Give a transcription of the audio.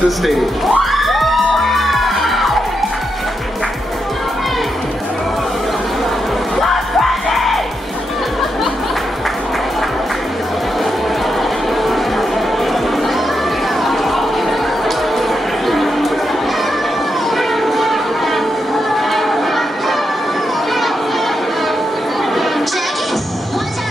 the stage.